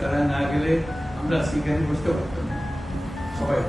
তারা না গেলে আমরা এখানে বসতে পারতাম সবাই।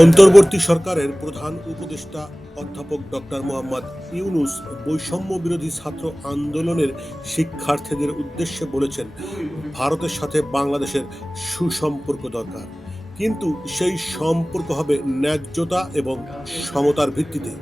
অন্তর্বর্তী সরকারের প্রধান উপদেষ্টা অধ্যাপক ডক্টর মোহাম্মদ ইউনুস বৈষম্য বিরোধী ছাত্র আন্দোলনের শিক্ষার্থীদের উদ্দেশ্যে বলেছেন, ভারতের সাথে বাংলাদেশের সুসম্পর্ক দরকার। কিন্তু সেই সম্পর্ক হবে ন্যায্যতা এবং সমতার ভিত্তিতে।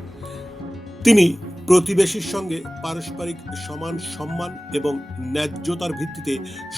তিনি প্রতিবেশীর সঙ্গে পারস্পরিক সমান সম্মান এবং ন্যায্যতার ভিত্তিতে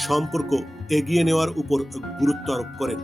সম্পর্ক এগিয়ে নেওয়ার উপর গুরুত্ব আরোপ করেন।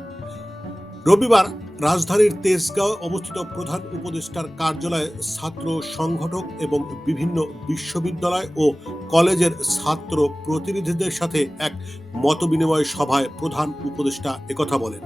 রবিবার রাজধানীর তেজগাঁও অবস্থিত প্রধান উপদেষ্টার কার্যালয়ে ছাত্র সংগঠক এবং বিভিন্ন বিশ্ববিদ্যালয় ও কলেজের ছাত্র প্রতিনিধিদের সাথে এক মতবিনিময় সভায় প্রধান উপদেষ্টা একথা বলেন।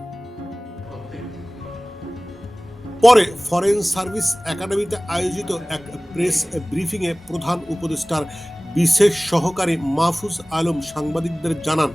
পরে ফরেন সার্ভিস একাডেমিতে আয়োজিত এক প্রেস ব্রিফিংয়ে প্রধান উপদেষ্টার বিশেষ সহকারী মাহফুজ আলম সাংবাদিকদের জানান,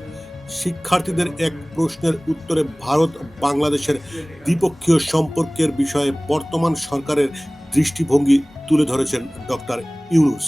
শিক্ষার্থীদের এক প্রশ্নের উত্তরে ভারত বাংলাদেশের দ্বিপক্ষীয় সম্পর্কের বিষয়ে বর্তমান সরকারের দৃষ্টিভঙ্গি তুলে ধরেছেন ডক্টর ইউনুস।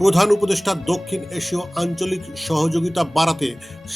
প্রধান উপদেষ্টা দক্ষিণ এশীয় আঞ্চলিক সহযোগিতা বাড়াতে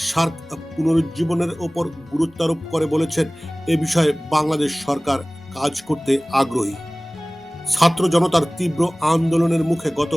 সার্ক পুনরুজ্জীবনের ওপর গুরুত্ব আরোপ করে বলেছেন। এ বিষয়ে বাংলাদেশ সরকার কাজ করতে আগ্রহী। ছাত্র জনতার তীব্র আন্দোলনের মুখে গত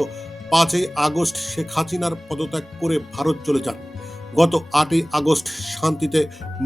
পাঁচই আগস্ট শেখ হাসিনার পদত্যাগ করে ভারত চলে যান। গত আটই আগস্ট শান্তিতে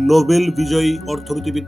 নোবেল বিজয়ী অর্থনীতিবিদ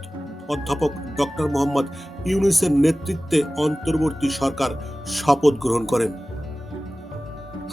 অধ্যাপক ডক্টর মোহাম্মদ ইউনুসের নেতৃত্বে অন্তর্বর্তী সরকার শপথ গ্রহণ করেন।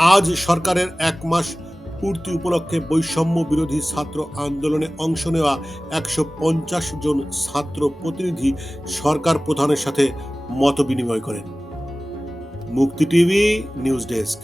আজ সরকারের এক মাস পূর্তি উপলক্ষে বৈষম্য বিরোধী ছাত্র আন্দোলনে অংশ নেওয়া একশো পঞ্চাশ জন ছাত্র প্রতিনিধি সরকার প্রধানের সাথে মত বিনিময় করেন। মুক্তি টিভি নিউজ ডেস্ক।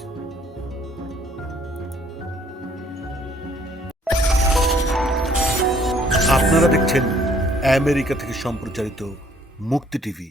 আপনারা দেখছেন আমেরিকা থেকে সম্প্রচারিত মুক্তি টিভি।